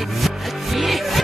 来